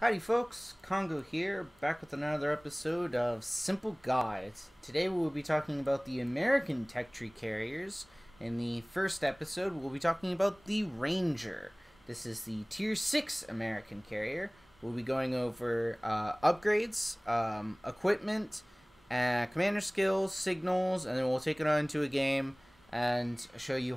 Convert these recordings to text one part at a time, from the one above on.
Howdy folks, Congo here, back with another episode of Simple Guides. Today we will be talking about the American tech tree carriers. In the first episode, we'll be talking about the Ranger. This is the Tier 6 American carrier. We'll be going over uh, upgrades, um, equipment, uh, commander skills, signals, and then we'll take it on into a game and show you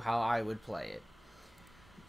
how I would play it.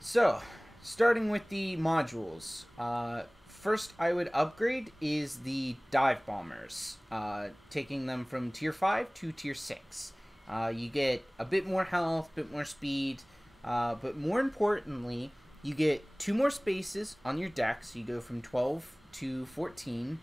So, starting with the modules. Uh, first I would upgrade is the dive bombers, uh, taking them from tier 5 to tier 6. Uh, you get a bit more health, a bit more speed, uh, but more importantly, you get two more spaces on your deck, so you go from 12 to 14,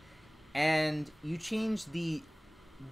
and you change the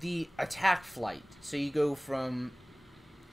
the attack flight. So you go from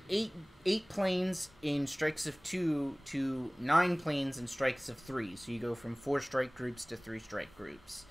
eight eight planes in strikes of two to nine planes in strikes of three. So you go from four strike groups to three strike groups.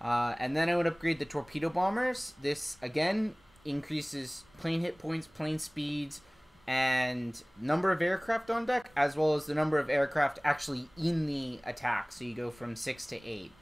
Uh, and then I would upgrade the torpedo bombers. This again increases plane hit points, plane speeds, and number of aircraft on deck, as well as the number of aircraft actually in the attack. So you go from six to eight.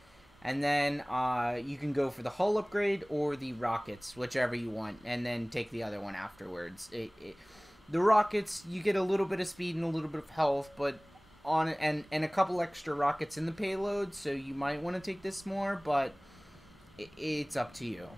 And then uh, you can go for the hull upgrade or the rockets, whichever you want, and then take the other one afterwards. It, it, the rockets, you get a little bit of speed and a little bit of health, but on and and a couple extra rockets in the payload, so you might want to take this more, but it, it's up to you.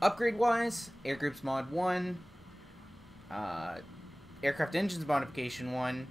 Upgrade wise, air groups mod one, uh, aircraft engines modification one.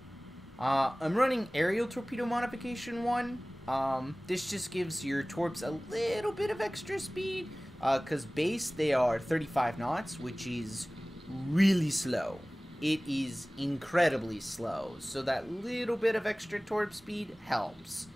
Uh, I'm running aerial torpedo modification one. Um, this just gives your torps a little bit of extra speed, because uh, base they are 35 knots, which is really slow. It is incredibly slow, so that little bit of extra torp speed helps.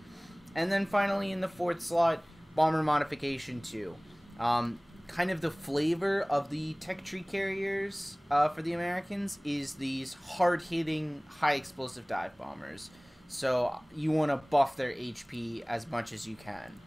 And then finally in the fourth slot, Bomber Modification 2. Um, kind of the flavor of the tech tree carriers uh, for the Americans is these hard-hitting, high-explosive dive bombers. So you want to buff their HP as much as you can.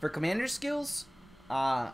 For commander skills, uh,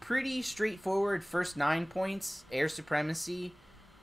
pretty straightforward first nine points air supremacy,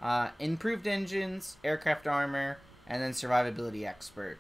uh, improved engines, aircraft armor, and then survivability expert.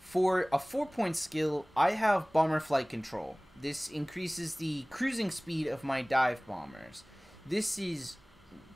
For a four point skill, I have bomber flight control. This increases the cruising speed of my dive bombers. This is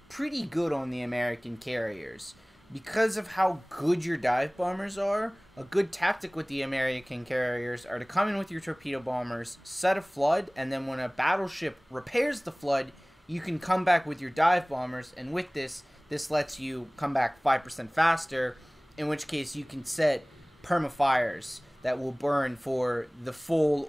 pretty good on the American carriers because of how good your dive bombers are, a good tactic with the American carriers are to come in with your torpedo bombers, set a flood, and then when a battleship repairs the flood, you can come back with your dive bombers, and with this, this lets you come back 5% faster, in which case you can set permafires that will burn for the full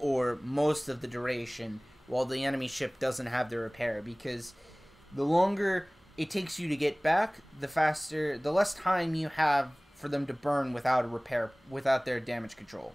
or most of the duration while the enemy ship doesn't have the repair because the longer it takes you to get back, the faster, the less time you have for them to burn without a repair, without their damage control.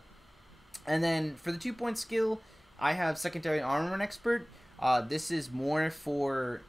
And then for the two point skill, I have secondary armament expert. Uh, this is more for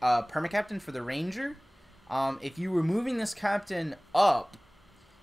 uh, perma captain for the ranger. Um, if you were moving this captain up,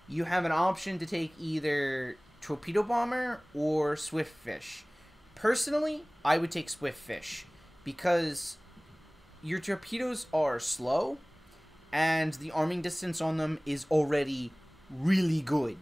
you have an option to take either torpedo bomber or swift fish. Personally, I would take swift fish because your torpedoes are slow, and the arming distance on them is already really good.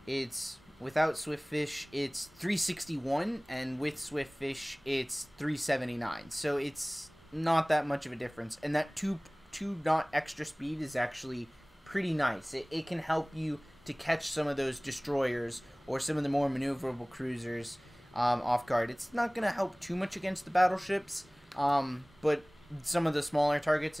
It's without Swiftfish, it's 361, and with Swiftfish, it's 379. So it's not that much of a difference, and that two two knot extra speed is actually pretty nice. It, it can help you to catch some of those destroyers or some of the more maneuverable cruisers um, off guard. It's not going to help too much against the battleships, um, but some of the smaller targets,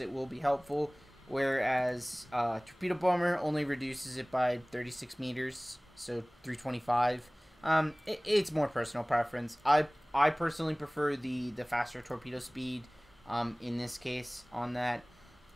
it will be helpful. Whereas uh, torpedo bomber only reduces it by 36 meters, so 325. Um, it, it's more personal preference. I I personally prefer the the faster torpedo speed. Um, in this case, on that,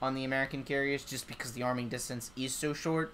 on the American carriers, just because the arming distance is so short.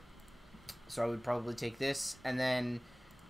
So I would probably take this, and then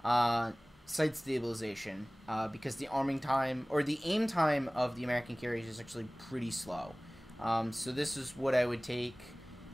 uh, sight stabilization uh, because the arming time or the aim time of the American carriers is actually pretty slow. Um, so this is what I would take.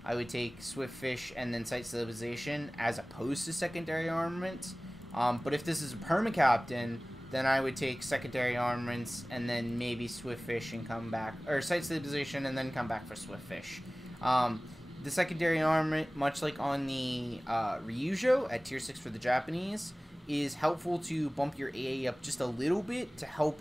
I would take Swift Fish and then sight stabilization as opposed to secondary armament. Um, but if this is a perma captain, then I would take secondary armaments and then maybe Swift Fish and come back, or sight stabilization and then come back for Swift Fish. Um, the secondary armament, much like on the uh, Ryujo at tier 6 for the Japanese, is helpful to bump your AA up just a little bit to help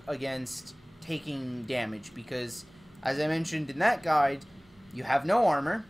against taking damage because, as I mentioned in that guide, you have no armor,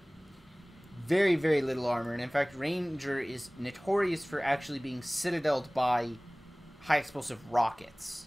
very, very little armor, and in fact, Ranger is notorious for actually being citadeled by high explosive rockets.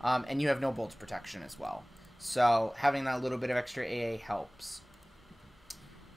Um, and you have no bolts protection as well. So having that little bit of extra AA helps.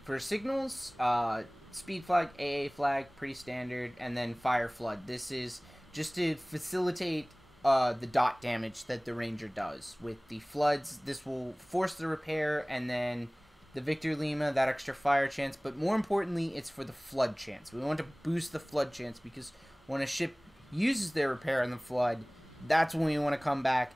For signals, uh, speed flag, AA flag, pretty standard, and then fire flood. This is just to facilitate uh, the dot damage that the ranger does. With the floods, this will force the repair, and then the Victor Lima, that extra fire chance. But more importantly, it's for the flood chance. We want to boost the flood chance because when a ship uses their repair on the flood, that's when we want to come back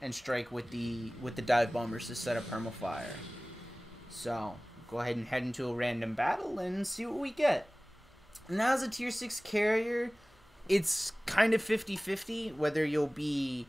and strike with the with the dive bombers to set up permafire. So go ahead and head into a random battle and see what we get. Now as a tier 6 carrier, it's kind of 50-50 whether you'll be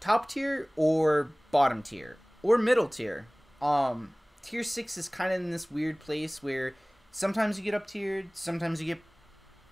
top tier or bottom tier or middle tier. Um tier 6 is kind of in this weird place where sometimes you get up tiered, sometimes you get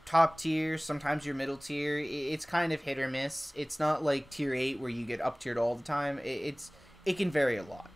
top tier, sometimes you're middle tier. It's kind of hit or miss. It's not like tier 8 where you get up tiered all the time. It's it can vary a lot.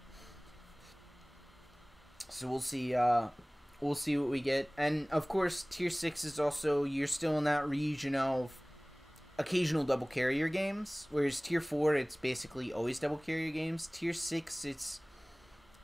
So we'll see uh we'll see what we get. And of course, tier 6 is also you're still in that region of occasional double carrier games, whereas tier 4 it's basically always double carrier games. Tier 6 it's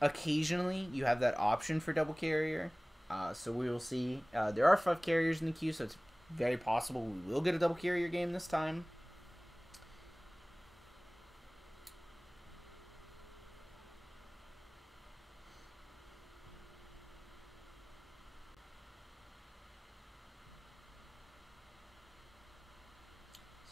occasionally you have that option for double carrier. Uh, so we will see. Uh, there are five carriers in the queue, so it's very possible we will get a double carrier game this time.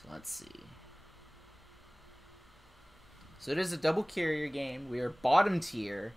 So let's see. So it is a double carrier game. We are bottom tier,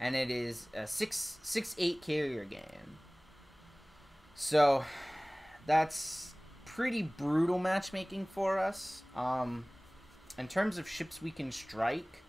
and it is a six six eight carrier game. So that's pretty brutal matchmaking for us. Um, in terms of ships we can strike,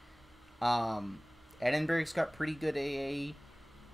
um, Edinburgh's got pretty good AA.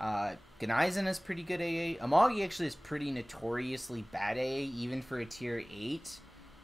Uh, has pretty good AA. Amagi actually is pretty notoriously bad AA, even for a tier 8.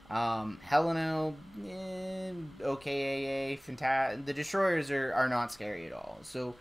Um, Helena, eh, okay AA. Fanta- the destroyers are, are not scary at all. So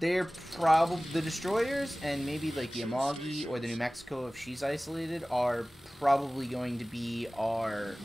they're probably the destroyers and maybe like the Amagi or the New Mexico if she's isolated are probably going to be our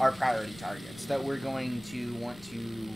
our priority targets that we're going to want to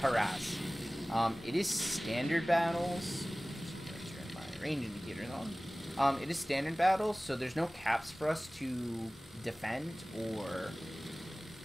harass. Um, it is standard battles. Turn my range indicator on. Um, it is standard battles, so there's no caps for us to defend or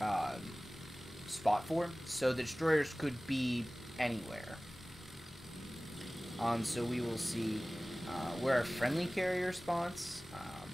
uh, spot for. So the destroyers could be anywhere. Um, so we will see uh, where our friendly carrier spawns um,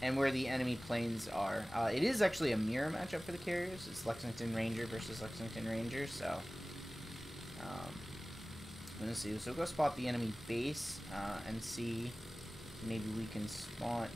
and where the enemy planes are. Uh, it is actually a mirror matchup for the carriers. It's Lexington Ranger versus Lexington Ranger, so um, I'm gonna see. So we'll go spot the enemy base uh, and see maybe we can spot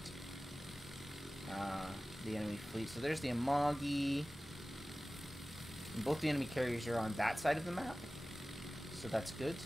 uh, the enemy fleet. So there's the Amagi. And both the enemy carriers are on that side of the map, so that's good.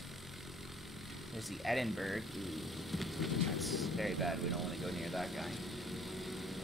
There's the Edinburgh. That's very bad. We don't want to go near that guy.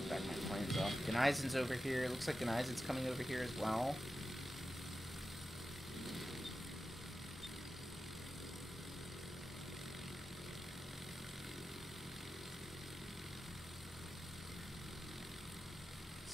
Back my planes off. Gneisenau's over here. Looks like Gneisenau's coming over here as well.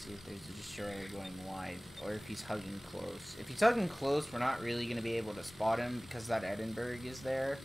See if there's a destroyer going wide, or if he's hugging close. If he's hugging close, we're not really going to be able to spot him because that Edinburgh is there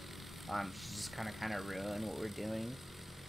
um, she's just kind of kind of ruin what we're doing.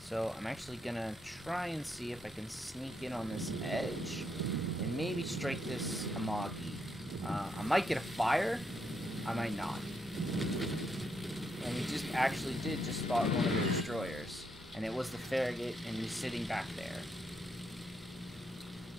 So I'm actually gonna try and see if I can sneak in on this edge and maybe strike this Amagi. Uh, I might get a fire, I might not. And we just actually did just spot one of the destroyers. And it was the Farragut, and he's sitting back there.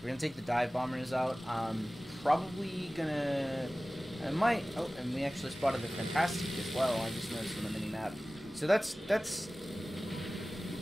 We're gonna take the dive bombers out. Um, probably gonna I might. Oh, and we actually spotted the Fantastic as well. I just noticed on the mini map. So that's that's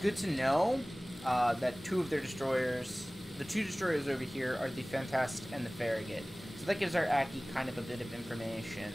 good to know. Uh, that two of their destroyers, the two destroyers over here, are the Fantastic and the Farragut. So that gives our Aki kind of a bit of information.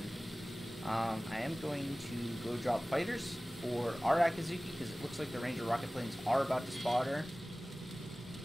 Um, I am going to go drop fighters for our Akizuki because it looks like the Ranger rocket planes are about to spot her.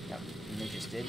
Yep, and they just did.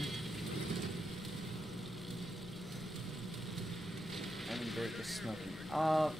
They're just smoking up.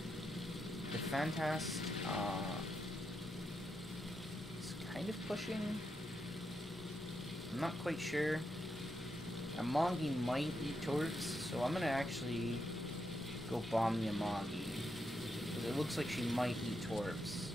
The Fantast uh, is kind of pushing. I'm not quite sure. Amagi might eat torps, so I'm gonna actually go bomb the Amagi. Because it looks like she might eat torps.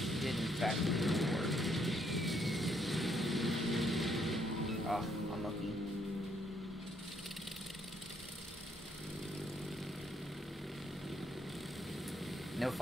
She did in fact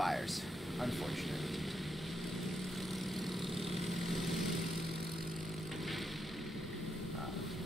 fires. Unfortunate. Uh,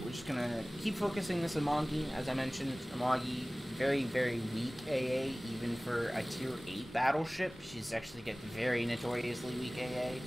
we're just gonna keep focusing this Amagi. As I mentioned, Amagi, very, very weak AA, even for a tier 8 battleship. She's actually get very notoriously weak AA.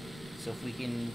So if we can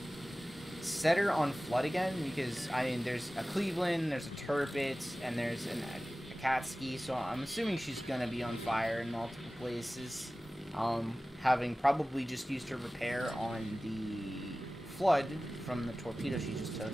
set her on Flood again, because, I mean, there's a Cleveland, there's a Turbot, and there's an, a Katsuki, so I'm assuming she's gonna be on fire in multiple places. Um, having probably just used her repair on the flood from the torpedo she just took.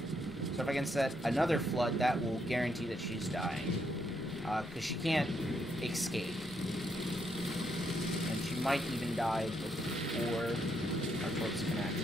So if I can set another flood, that will guarantee that she's dying. Because uh, she can't escape. And she might even die before our torps connect.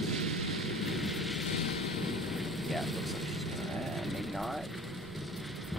Yeah, looks like she's gonna... Uh, maybe not.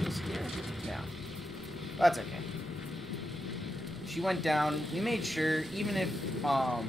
Is here? Yeah. That's okay she went down. We made sure, even if um,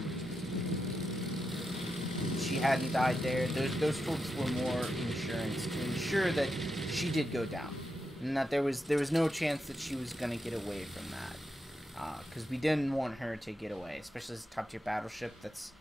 she hadn't died there, those those folks were more insurance to ensure that she did go down, and that there was there was no chance that she was gonna get away from that, because uh, we didn't want her to get away, especially as a top tier battleship. That's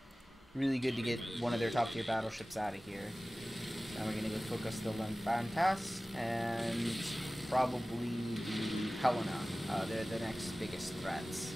really good to get one of their top tier battleships out of here. Now we're gonna go focus the Fantast and probably the Helena. Uh, they're the next biggest threats.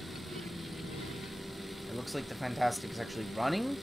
It looks like the Fantastic is actually running,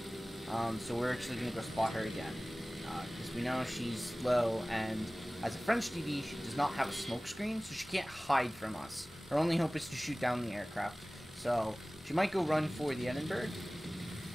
um, so we're actually going to go spot her again. Because uh, we know she's low, and as a French DD, she does not have a smoke screen, so she can't hide from us. Her only hope is to shoot down the aircraft. So, she might go run for the Edinburgh.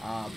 Um,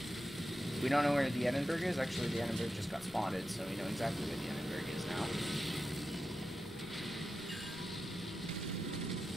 we don't know where the Edinburgh is. Actually, the Edinburgh just got spotted, so we know exactly where the Edinburgh is now.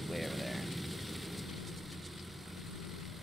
Way over there.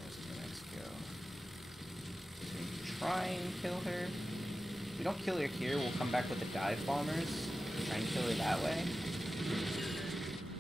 There's New Mexico. So we try and kill her. If we don't kill her here, we'll come back with the dive bombers. Try and kill her that way.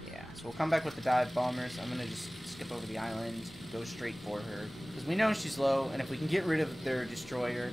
Yeah, so we'll come back with the dive bombers. I'm gonna just skip over the island, go straight for her. Because we know she's low, and if we can get rid of their destroyer,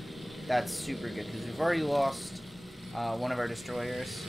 that's super good. Because we've already lost uh, one of our destroyers.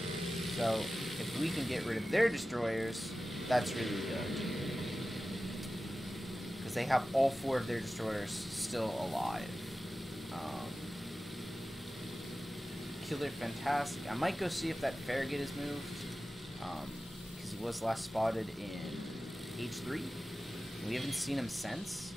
So if we can get rid of their destroyers, that's really good. Because they have all four of their destroyers still alive. Um, Killer Fantastic. I might go see if that Farragut is moved. Because um, he was last spotted in H3. We haven't seen him since.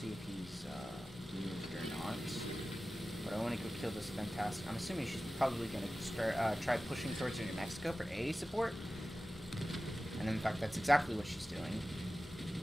see if he's uh, moved or not. But I want to go kill this Fantastic. I'm assuming she's probably going to uh, try pushing towards New Mexico for A support. And in fact, that's exactly what she's doing.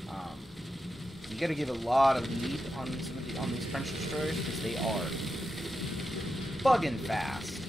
Um, you got to give a lot of lead on some of the on these French destroyers because they are bugging fast.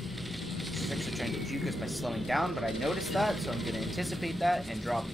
She's actually trying to juke us by slowing down, but I noticed that, so I'm going to anticipate that and drop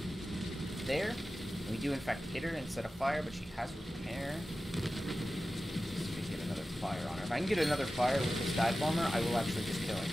there. And we do in fact hit her instead of fire, but she has repair. get another fire on her. If I can get another fire with this dive bomber, I will actually just kill her.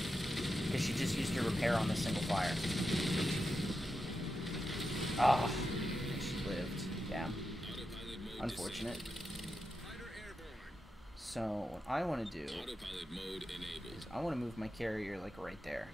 Because she just used her repair on the single fire. Ah, she lived. Damn. Unfortunate. So, what I want to do is I want to move my carrier, like, right there.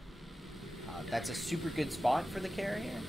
Uh, that's a super good spot for the carrier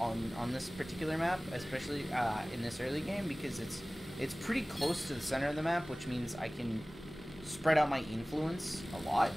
on on this particular map, especially uh, in this early game, because it's it's pretty close to the center of the map, which means I can spread out my influence a lot,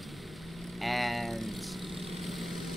and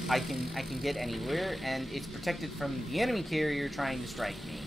I can I can get anywhere, and it's protected from the enemy carrier trying to strike me.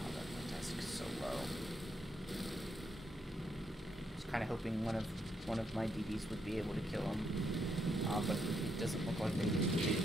Oh, that fantastic so low. I was kind of hoping one of one of my DBs would be able to kill him, uh, but it doesn't look like they,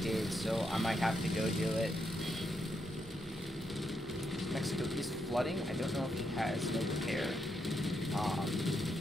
did, so I might have to go do it. Mexico is flooding. I don't know if he has no repair. Um,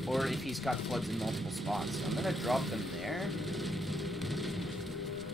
or if he's got floods in multiple spots. So I'm gonna drop them there.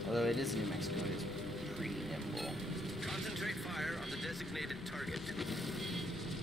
Although it is New Mexico, it is pretty nimble. Concentrate fire on the designated target.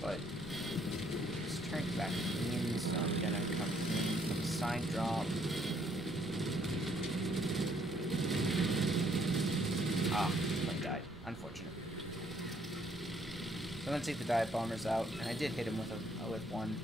But it's turned back in, so I'm gonna come in from side drop. Ah, plane died. Unfortunate. So I'm gonna take the dive bombers out, and I did hit him with a with one.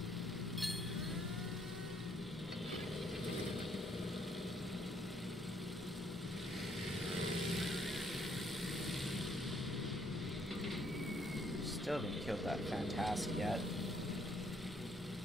Still haven't killed that fantastic yet.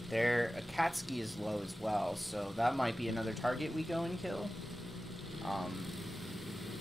Their Akatsuki is low as well, so that might be another target we go and kill. Um,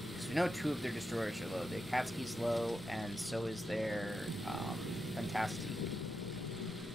because we know two of their destroyers are low. The Akatsuki's low, and so is their um, Fantastic.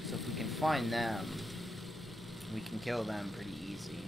So if we can find them, we can kill them pretty easy.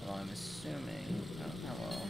Although I'm assuming... Oh, hello.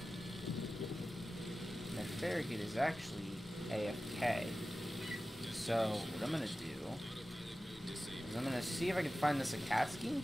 Farragut is actually AFK. So, what I'm gonna do is I'm gonna see if I can find this Akatsuki,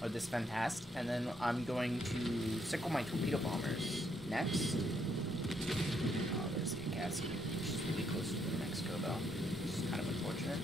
or this Fantast, and then I'm going to sickle my torpedo bombers next. Oh, there's the Akatsuki, which is way closer to New Mexico, though, which is kind of unfortunate.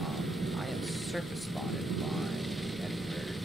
Um, I am surface spotted by Edinburgh.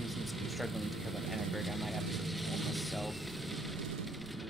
Since I'm struggling to kill an Edinburgh, I might have to pull myself.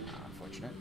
Uh, unfortunate.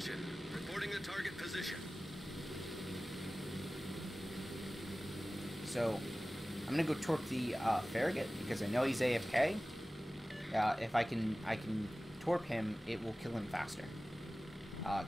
Attention. Reporting the target position. So I'm gonna go torp the uh, Farragut because I know he's AFK. Uh, if I can, I can torp him, it will kill him faster.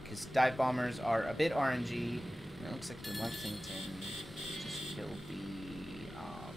Because dive bombers are a bit RNG. It looks like the Lexington just killed the. Um,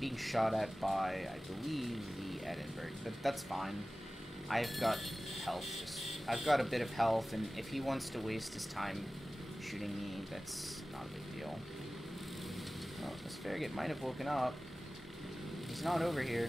being shot at by, I believe, the Edinburgh, but that's fine. I've got health. Just, I've got a bit of health, and if he wants to waste his time shooting me, that's not a big deal. Oh, this Farragut might have woken up. He's not over here.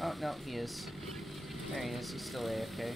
Oh, no, he is. There he is. He's still AFK.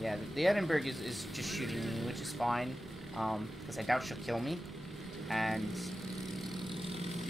Yeah, the, the Edinburgh is, is just shooting me, which is fine. Um, because I doubt she'll kill me. And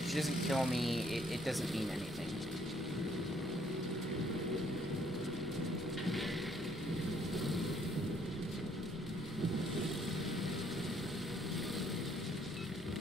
she doesn't kill me, it, it doesn't mean anything.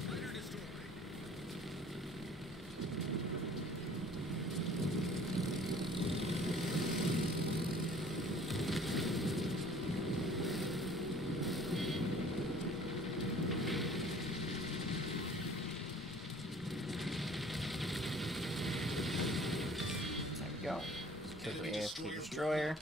Fighter destroyed. There we go. Let's the AFK destroyer.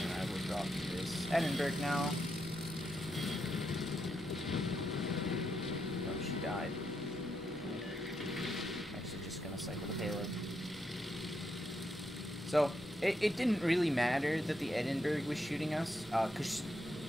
And I will drop this Edinburgh now. Oh, she died. Actually, just gonna cycle the payload. So, it, it didn't really matter that the Edinburgh was shooting us, uh, because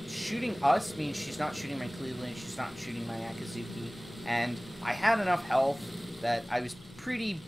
shooting us means she's not shooting my Cleveland, she's not shooting my Akazuki, and I had enough health that I was pretty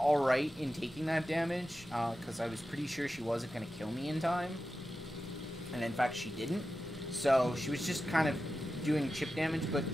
alright in taking that damage, because I was pretty sure she wasn't going to kill me in time. And in fact, she didn't. So she was just kind of doing chip damage, but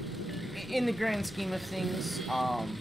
in the grand scheme of things, um,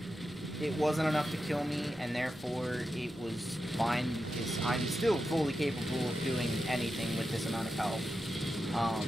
it wasn't enough to kill me, and therefore it was fine because I'm still fully capable of doing anything with this amount of health. Um,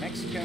Mexico.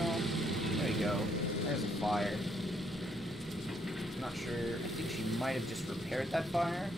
There you go. There's a fire. Not sure. I think she might have just repaired that fire.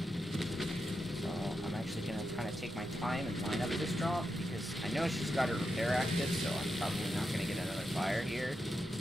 So I'm actually going to kind of take my time and line up this drop because I know she's got her repair active, so I'm probably not going to get another fire here.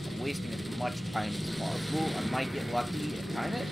I'm wasting as much time as possible. I might get lucky and time it.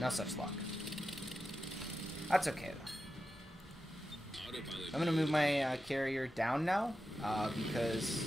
No such luck. That's okay though. I'm gonna move my uh, carrier down now uh, because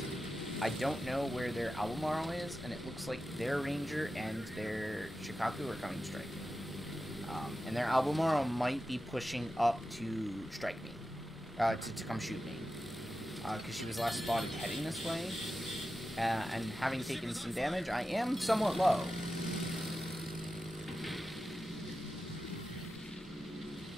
I don't know where their Albemarle is, and it looks like their Ranger and their Shikaku are coming to strike me. Um, and their Albemarle might be pushing up to strike me, uh, to, to come shoot me. because she was last spotted heading this way. Uh, and having taken some damage, I am somewhat low.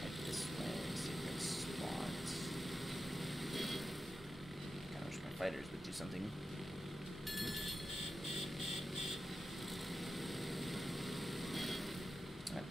Head this way, see if I can spot. Kinda wish my fighters would do something.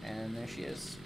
And there she is.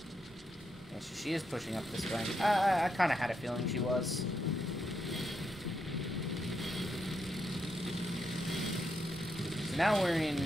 Yeah, so she is pushing up this way. I, I, I kind of had a feeling she was. So now we're in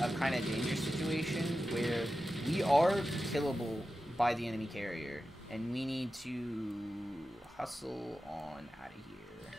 a kind of dangerous situation where we are killable by the enemy carrier, and we need to hustle on out of here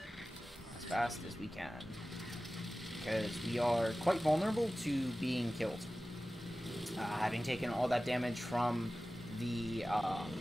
as fast as we can because we are quite vulnerable to being killed. Uh, having taken all that damage from the um,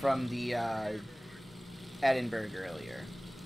from the uh, Edinburgh earlier.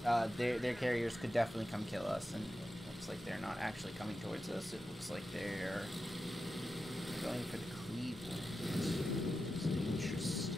Uh, their their carriers could definitely come kill us, and it looks like they're not actually coming towards us. It looks like they're going for the Cleveland. It's interesting.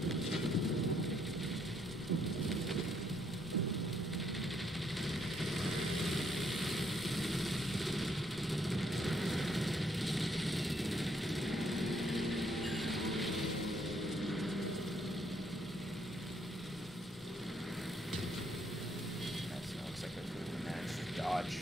Nice. It looks like a Cleveland managed to dodge.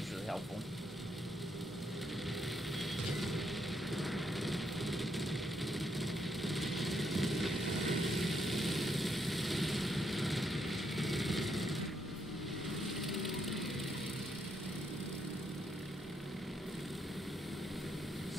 It's really helpful.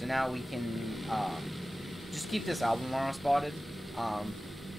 Now we can um, just keep this Albemarle spotted.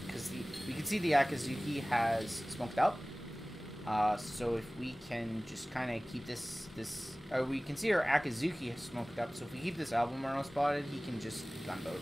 Because we can see the Akazuki has smoked up. Uh, so if we can just kind of keep this, this, or we can see our Akazuki has smoked up. So if we keep this Albemarle spotted, he can just gunboat.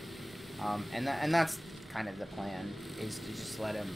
Um, and that, and that's kind of the plan is to just let him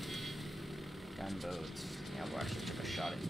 gunboat. Yeah, we'll actually took a shot at me.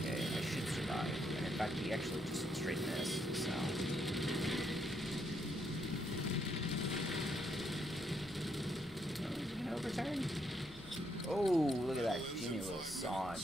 Okay, I should survive. And in fact, he actually just straight missed. So. Oh, is overturn? Oh, look at that genial little sod.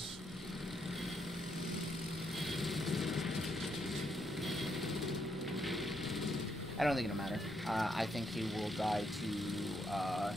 I don't think it'll matter. Uh, I think he will die to uh,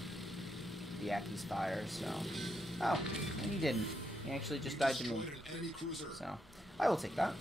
the Aki's fire, so... Oh, and he didn't. He actually just died to me. So, I will take that.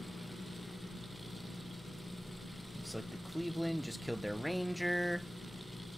The Cleveland just killed their Ranger.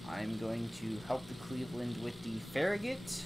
I'm going to help the Cleveland with the Farragut.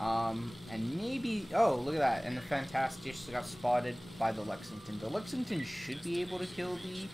Um, and maybe... Oh, look at that. And the Fantastic got spotted by the Lexington. The Lexington should be able to kill the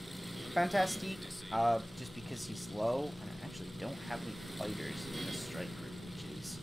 Fantastique, uh, just because he's low. And I actually don't have any fighters in the strike group, which is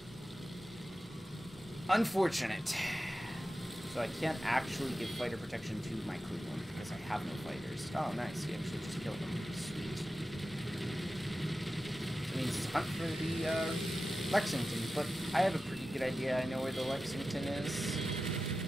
unfortunate. So I can't actually give fighter protection to my Cleveland because I have no fighters. Oh, nice. He actually just killed him. Sweet. It means hunt for the uh, Lexington, but I have a pretty good idea. I know where the Lexington is.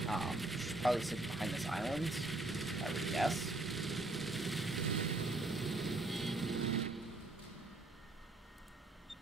Um, should probably sit behind this island, I would guess.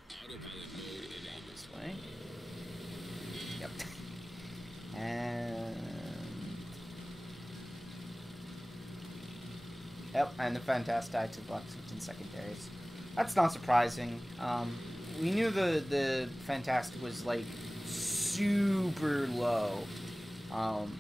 Autopilot mode enabled. This way. Yep. And Yep, and the Fantastic to Lexington secondaries. That's not surprising. Um, we knew the the Fantastic was like super low. Um,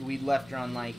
we left her on like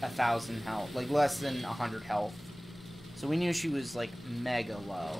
a thousand health, like less than a hundred health. So we knew she was like mega low.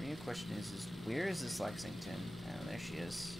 The real question is, is where is this Lexington? Oh, there she is.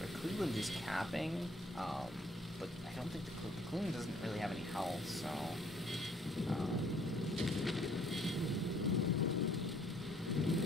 So Cleveland is capping, um, but I don't think the, Cle- Cleveland doesn't really have any health, so. Um,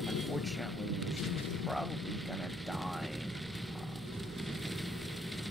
unfortunately, she's probably gonna die. Um,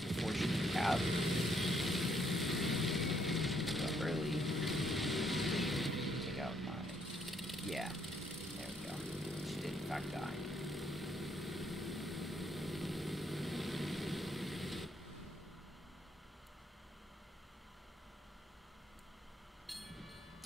before she can cap. Go up early. Take out my. Yeah. There we go. She did, in fact, die.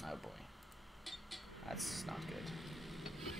Oh boy. That's not good.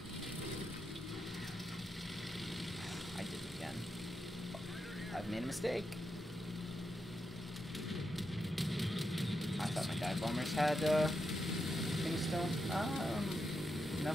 I did it again. I've made a mistake. I thought my dive bombers had uh, things still. Um, no.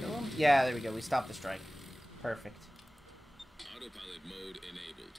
Kill them? Yeah, there we go. We stopped the strike. Perfect. Autopilot mode enabled.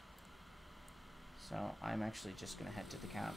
So I'm actually just gonna head to the cap.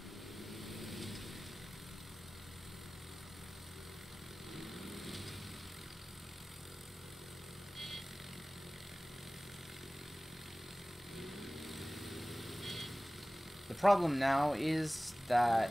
The problem now is that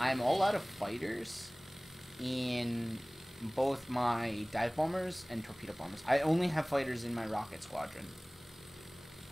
I'm all out of fighters in both my dive bombers and torpedo bombers. I only have fighters in my rocket squadron.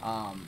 Um,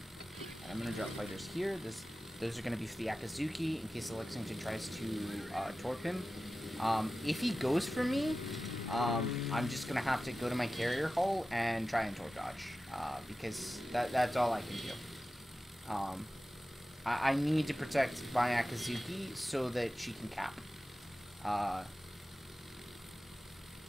I'm gonna drop fighters here. This, those are gonna be for the Akazuki in case the Lexington tries to uh, torp him. Um, if he goes for me, um, I'm just gonna have to go to my carrier hull and try and torp dodge uh, because that that's all I can do. Um, I, I need to protect my Akazuki so that she can cap. Uh,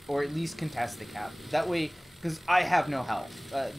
or at least contest the cap. That way, because I have no health. Uh,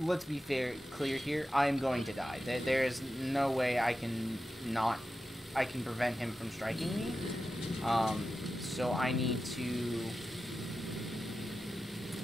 let's be fair, clear here. I am going to die. There, there is no way I can not, I can prevent him from striking me. Um, so I need to,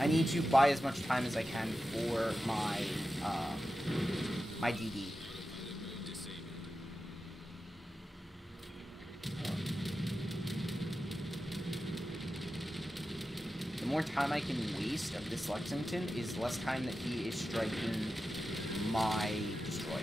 I need to buy as much time as I can for my, uh, my DD. Autopilot mode disabled. The more time I can waste of this Lexington is less time that he is striking my destroyer.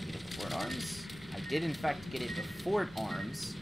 I get it before it arms. I did in fact get it before it arms.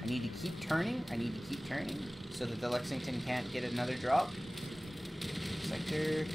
I need to keep turning. I need to keep turning so that the Lexington can't get another drop. Sector.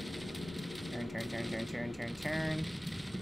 Turn, turn, turn, turn, turn, turn, turn.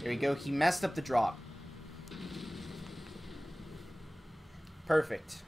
There we go. He messed up the drop. Perfect.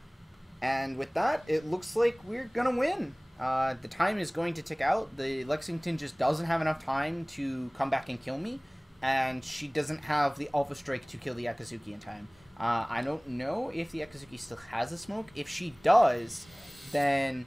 And with that, it looks like we're gonna win. Uh, the time is going to tick out. The Lexington just doesn't have enough time to come back and kill me, and she doesn't have the Alpha Strike to kill the Akazuki in time. Uh, I don't know if the Akazuki still has a smoke. If she does, then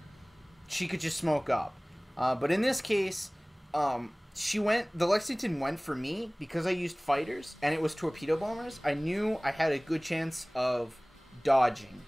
she could just smoke up. Uh, but in this case, um, she went. The Lexington went for me because I used fighters and it was torpedo bombers. I knew I had a good chance of dodging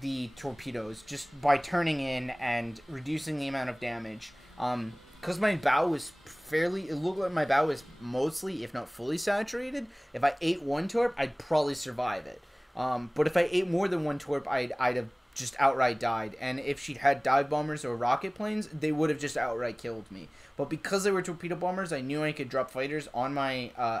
the torpedoes just by turning in and reducing the amount of damage. Um, because my bow was fairly, it looked like my bow was mostly, if not fully saturated. If I ate one torp, I'd probably survive it. Um, but if I ate more than one torp, I'd I'd have just outright died. And if she'd had dive bombers or rocket planes, they would have just outright killed me. But because they were torpedo bombers, I knew I could drop fighters on my uh,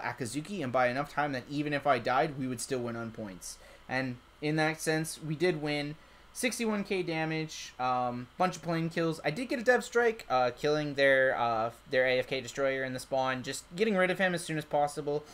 Akazuki and buy enough time that even if I died, we would still win on points. And in that sense, we did win. 61k damage, um, bunch of plane kills. I did get a dev strike, uh, killing their uh, their AFK destroyer in the spawn, just getting rid of him as soon as possible.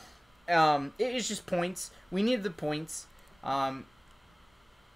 Um, it is just points. We needed the points, um,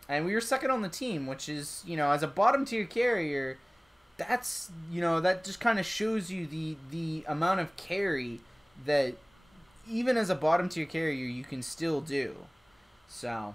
and we were second on the team, which is you know as a bottom tier carrier, that's you know that just kind of shows you the the amount of carry that even as a bottom tier carrier you can still do. So.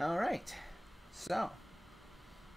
All right. So,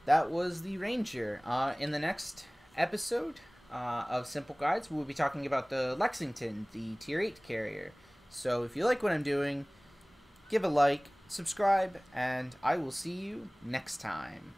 that was the Ranger. Uh, in the next episode uh, of Simple Guides, we'll be talking about the Lexington, the Tier 8 carrier. So, if you like what I'm doing, give a like, subscribe, and I will see you next time.